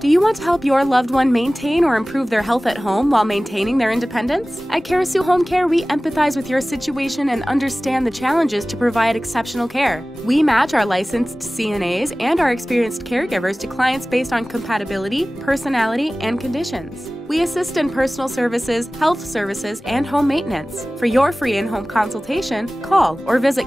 Do you want to help your loved one maintain or improve their health at home while maintaining their independence? At Cairasu Home Care, we empathize with your situation and understand the challenges to provide exceptional care. We match our licensed CNAs and our experienced caregivers to clients based on compatibility, personality, and conditions. We assist in personal services, health services, and home maintenance. For your free in home consultation, call or visit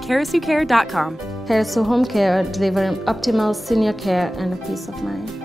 carisucare.com. Cairasu Home Care delivering optimal senior care and a peace of mind.